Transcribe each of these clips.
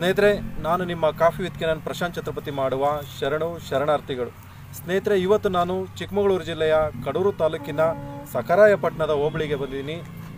ಸ್ನೇಹಿತರೆ, ನಾನು ನಿಮ್ಮ ಕಾಫಿ ವಿತ್ ನಾನು ಪ್ರಶಾಂತ್ ಛತ್ರಪತಿ ಮಾಡುವ ಶರಣು ಶರಣಾರ್ಥಿಗಳು. ಸ್ನೇಹಿತರೆ, ಇವತ್ತು ನಾನು ಚಿಕ್ಕಮಗಳೂರು ಜಿಲ್ಲೆಯ ಕಡೂರು ತಾಲೂಕಿನ ಸಕರಾಯಪಟ್ಟಣದ ಹೋಬಳಿಗೆ ಬಂದಿದ್ದೀನಿ.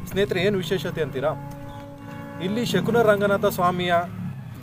ಸ್ನೇಹಿತರೆ, ಏನು ವಿಶೇಷತೆ ಅಂತೀರಾ? ಇಲ್ಲಿ ಶಕುನ ರಂಗನಾಥ ಸ್ವಾಮಿಯ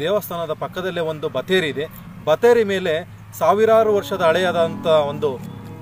ದೇವಸ್ಥಾನದ ಪಕ್ಕದಲ್ಲೇ ಒಂದು ಬತೇರಿ ಇದೆ. ಬತೇರಿ ಮೇಲೆ ಸಾವಿರಾರು ವರ್ಷದ ಹಳೆಯದಂಥ ಒಂದು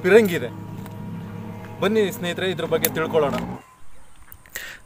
ಪಿರಂಗಿದೆ. ಬನ್ನಿ ಸ್ನೇಹಿತರೆ, ಇದ್ರ ಬಗ್ಗೆ ತಿಳ್ಕೊಳ್ಳೋಣ.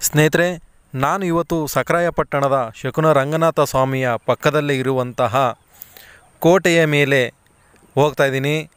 ಸ್ನೇಹಿತರೆ ನಾನು ಇವತ್ತು ಸಕರಾಯಪಟ್ಟಣದ ಶಕುನ ರಂಗನಾಥ ಸ್ವಾಮಿಯ ಪಕ್ಕದಲ್ಲೇ ಇರುವಂತಹ ಕೋಟೆಯ ಮೇಲೆ ಹೋಗ್ತಾ ಇದ್ದೀನಿ.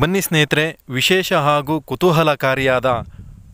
ಬನ್ನಿ ಸ್ನೇಹಿತರೆ, ವಿಶೇಷ ಹಾಗೂ ಕುತೂಹಲಕಾರಿಯಾದ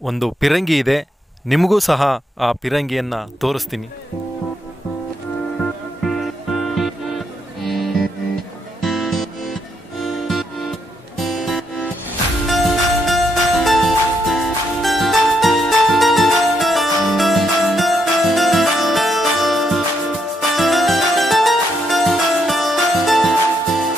ಒಂದು ಪಿರಂಗಿ ಇದೆ. ನಿಮಗೂ ಸಹ ಆ ಪಿರಂಗಿಯನ್ನು ತೋರಿಸ್ತೀನಿ.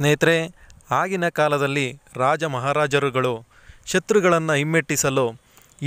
ಸ್ನೇಹಿತರೆ, ಆಗಿನ ಕಾಲದಲ್ಲಿ ರಾಜ ಮಹಾರಾಜರುಗಳು ಶತ್ರುಗಳನ್ನು ಹಿಮ್ಮೆಟ್ಟಿಸಲು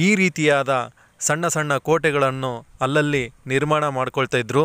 ಈ ರೀತಿಯಾದ ಸಣ್ಣ ಸಣ್ಣ ಕೋಟೆಗಳನ್ನು ಅಲ್ಲಲ್ಲಿ ನಿರ್ಮಾಣ ಮಾಡ್ಕೊಳ್ತಾ ಇದ್ದರು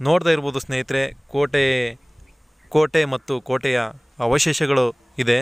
ನೋಡ್ತಾ ಇರ್ಬೋದು ಸ್ನೇಹಿತರೆ, ಕೋಟೆ ಕೋಟೆ ಮತ್ತು ಕೋಟೆಯ ಅವಶೇಷಗಳು ಇದೆ.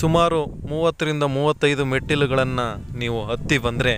ಸುಮಾರು ಮೂವತ್ತರಿಂದ ಮೂವತ್ತೈದು ಮೆಟ್ಟಿಲುಗಳನ್ನು ನೀವು ಹತ್ತಿ ಬಂದರೆ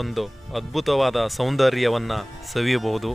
ಒಂದು ಅದ್ಭುತವಾದ ಸೌಂದರ್ಯವನ್ನು ಸವಿಯಬಹುದು.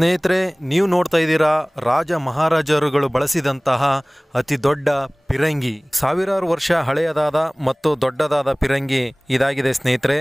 ಸ್ನೇಹಿತರೆ, ನೀವು ನೋಡ್ತಾ ಇದ್ದೀರಾ ರಾಜ ಮಹಾರಾಜರುಗಳು ಬಳಸಿದಂತಹ ಅತಿ ದೊಡ್ಡ ಪಿರಂಗಿ. ಸಾವಿರಾರು ವರ್ಷ ಹಳೆಯದಾದ ಮತ್ತು ದೊಡ್ಡದಾದ ಪಿರಂಗಿ ಇದಾಗಿದೆ ಸ್ನೇಹಿತರೆ.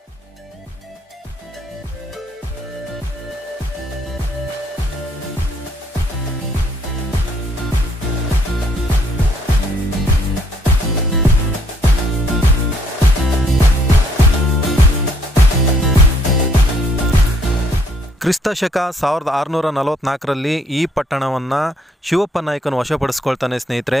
ಕ್ರಿಸ್ತ ಶಕ ಸಾವಿರದ ಆರುನೂರ ನಲವತ್ತ್ನಾಲ್ಕರಲ್ಲಿ ಈ ಪಟ್ಟಣವನ್ನು ಶಿವಪ್ಪ ನಾಯಕನು ವಶಪಡಿಸ್ಕೊಳ್ತಾನೆ ಸ್ನೇಹಿತರೆ.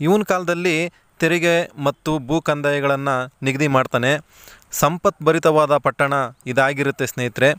ಇವನ ಕಾಲದಲ್ಲಿ ತೆರಿಗೆ ಮತ್ತು ಭೂ ಕಂದಾಯಗಳನ್ನು ನಿಗದಿ ಮಾಡ್ತಾನೆ. ಸಂಪತ್ಭರಿತವಾದ ಪಟ್ಟಣ ಇದಾಗಿರುತ್ತೆ ಸ್ನೇಹಿತರೆ.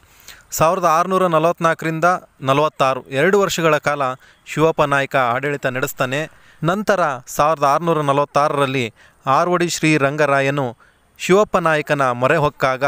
ಸಾವಿರದ ಆರುನೂರ ನಲವತ್ತ್ನಾಲ್ಕರಿಂದ ನಲವತ್ತಾರು, ಎರಡು ವರ್ಷಗಳ ಕಾಲ ಶಿವಪ್ಪ ನಾಯಕ ಆಡಳಿತ ನಡೆಸ್ತಾನೆ. ನಂತರ ಸಾವಿರದ ಆರುನೂರ ನಲವತ್ತಾರರಲ್ಲಿ ಆರ್ವಡಿ ಶ್ರೀರಂಗರಾಯನು ಶಿವಪ್ಪ ನಾಯಕನ ಮೊರೆ ಹೊಕ್ಕಾಗ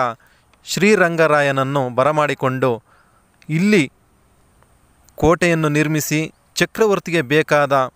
ಶ್ರೀರಂಗರಾಯನನ್ನು ಬರಮಾಡಿಕೊಂಡು ಇಲ್ಲಿ ಕೋಟೆಯನ್ನು ನಿರ್ಮಿಸಿ ಚಕ್ರವರ್ತಿಗೆ ಬೇಕಾದ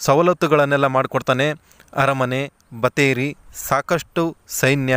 ಸವಲತ್ತುಗಳನ್ನೆಲ್ಲ ಮಾಡಿಕೊಡ್ತಾನೆ ಅರಮನೆ, ಬತೇರಿ, ಸಾಕಷ್ಟು ಸೈನ್ಯ,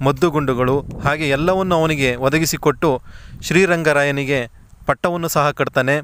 ಮದ್ದುಗುಂಡುಗಳು ಹಾಗೆ ಎಲ್ಲವನ್ನು ಅವನಿಗೆ ಒದಗಿಸಿಕೊಟ್ಟು ಶ್ರೀರಂಗರಾಯನಿಗೆ ಪಟ್ಟವನ್ನು ಸಹ ಕಟ್ತಾನೆ.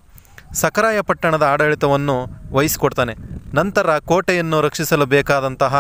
ಸಕರಾಯ ಪಟ್ಟಣದ ಆಡಳಿತವನ್ನು ವಹಿಸಿಕೊಡ್ತಾನೆ. ನಂತರ ಕೋಟೆಯನ್ನು ರಕ್ಷಿಸಲು ಬೇಕಾದಂತಹ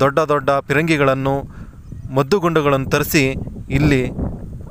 ದೊಡ್ಡ ದೊಡ್ಡ ಪಿರಂಗಿಗಳನ್ನು, ಮದ್ದುಗುಂಡುಗಳನ್ನು ತರಿಸಿ ಇಲ್ಲಿ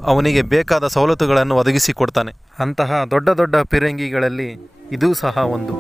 ಅವನಿಗೆ ಬೇಕಾದ ಸವಲತ್ತುಗಳನ್ನು ಒದಗಿಸಿಕೊಡ್ತಾನೆ ಅಂತಹ ದೊಡ್ಡ ದೊಡ್ಡ ಪಿರಂಗಿಗಳಲ್ಲಿ ಇದೂ ಸಹ ಒಂದು.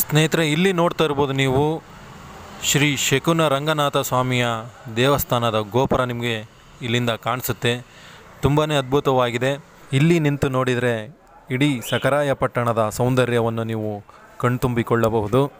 ಸ್ನೇಹಿತರೆ, ಇಲ್ಲಿ ನೋಡ್ತಾ ಇರ್ಬೋದು ನೀವು ಶ್ರೀ ಶಕುನ ರಂಗನಾಥ ಸ್ವಾಮಿಯ ದೇವಸ್ಥಾನದ ಗೋಪುರ ನಿಮಗೆ ಇಲ್ಲಿಂದ ಕಾಣಿಸುತ್ತೆ. ತುಂಬಾ ಅದ್ಭುತವಾಗಿದೆ. ಇಲ್ಲಿ ನಿಂತು ನೋಡಿದರೆ ಇಡೀ ಸಕರಾಯ ಪಟ್ಟಣದ ಸೌಂದರ್ಯವನ್ನು ನೀವು ಕಣ್ತುಂಬಿಕೊಳ್ಳಬಹುದು.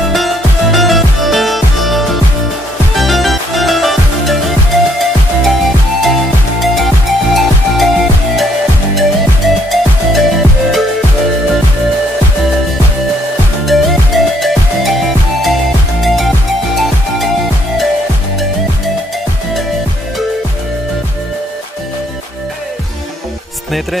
ಸ್ನೇಹಿತರೆ,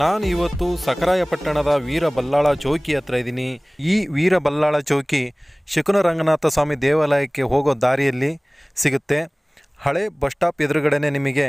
ನಾನು ಇವತ್ತು ಸಕರಾಯಪಟ್ಟಣದ ವೀರಬಲ್ಲಾಳ ಚೌಕಿ ಹತ್ರ ಇದ್ದೀನಿ. ಈ ವೀರಬಲ್ಲಾಳ ಚೌಕಿ ಶಕುನ ರಂಗನಾಥ ಸ್ವಾಮಿ ದೇವಾಲಯಕ್ಕೆ ಹೋಗೋ ದಾರಿಯಲ್ಲಿ ಸಿಗುತ್ತೆ. ಹಳೆ ಬಸ್ ಸ್ಟಾಪ್ ಎದುರುಗಡೆನೇ ನಿಮಗೆ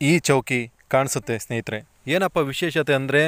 ಈ ಚೌಕಿ ಕಾಣಿಸುತ್ತೆ ಸ್ನೇಹಿತರೆ. ಏನಪ್ಪ ವಿಶೇಷತೆ ಅಂದರೆ,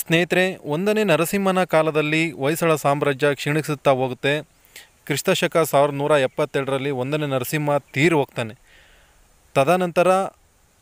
ಸ್ನೇಹಿತರೆ, ಒಂದನೇ ನರಸಿಂಹನ ಕಾಲದಲ್ಲಿ ಹೊಯ್ಸಳ ಸಾಮ್ರಾಜ್ಯ ಕ್ಷೀಣಿಸುತ್ತಾ ಹೋಗುತ್ತೆ. ಕ್ರಿಸ್ತಶಕ ಸಾವಿರದ ನೂರ ಎಪ್ಪತ್ತೆರಡರಲ್ಲಿ ಒಂದನೇ ನರಸಿಂಹ ತೀರು ಹೋಗ್ತಾನೆ. ತದನಂತರ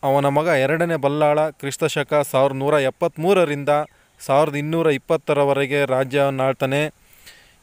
ಅವನ ಮಗ ಎರಡನೇ ಬಲ್ಲಾಳ ಕ್ರಿಸ್ತಶಕ ಸಾವಿರದ ನೂರ ಎಪ್ಪತ್ತ್ಮೂರರಿಂದ ಸಾವಿರದ ಇನ್ನೂರ ಇಪ್ಪತ್ತರವರೆಗೆ ರಾಜ್ಯವನ್ನಾಳ್ತಾನೆ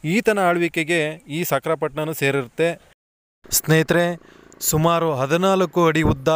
ಈತನ ಆಳ್ವಿಕೆಗೆ ಈ ಸಕ್ರಪಟ್ಟಣನೂ ಸೇರಿರುತ್ತೆ. ಸ್ನೇಹಿತರೆ, ಸುಮಾರು ಹದಿನಾಲ್ಕು ಅಡಿ ಉದ್ದ,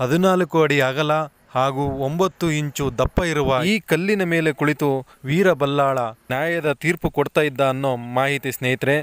ಹದಿನಾಲ್ಕು ಅಡಿ ಅಗಲ ಹಾಗೂ ಒಂಬತ್ತು ಇಂಚು ದಪ್ಪ ಇರುವ ಈ ಕಲ್ಲಿನ ಮೇಲೆ ಕುಳಿತು ವೀರಬಲ್ಲಾಳ ನ್ಯಾಯದ ತೀರ್ಪು ಕೊಡ್ತಾ ಇದ್ದ ಅನ್ನೋ ಮಾಹಿತಿ ಸ್ನೇಹಿತರೆ.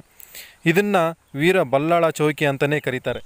ಇದನ್ನು ವೀರ ಬಲ್ಲಾಳ ಚೌಕಿ ಅಂತಲೇ ಕರೀತಾರೆ.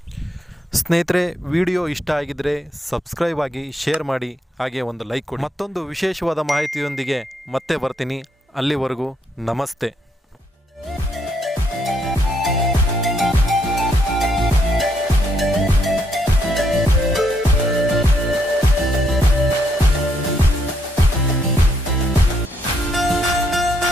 ಸ್ನೇಹಿತರೆ, ವಿಡಿಯೋ ಇಷ್ಟ ಆಗಿದ್ರೆ ಸಬ್ಸ್ಕ್ರೈಬ್ ಆಗಿ, ಶೇರ್ ಮಾಡಿ, ಹಾಗೆ ಒಂದು ಲೈಕ್ ಕೊಡಿ. ಮತ್ತೊಂದು ವಿಶೇಷವಾದ ಮಾಹಿತಿಯೊಂದಿಗೆ ಮತ್ತೆ ಬರ್ತೀನಿ. ಅಲ್ಲಿವರೆಗೂ ನಮಸ್ತೆ.